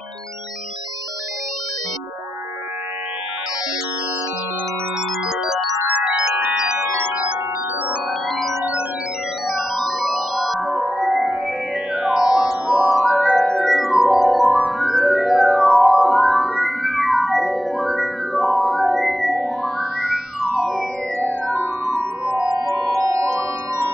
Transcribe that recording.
you